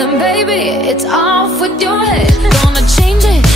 then baby, it's off with your head. Gonna change it.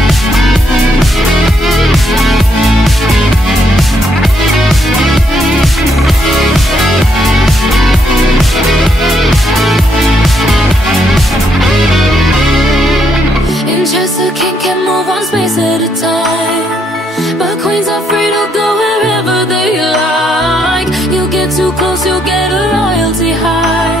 can move on space at a time. But queens are free to go wherever they like. You get too close, you'll get a royalty high.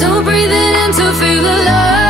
So breathe it in to feel alive.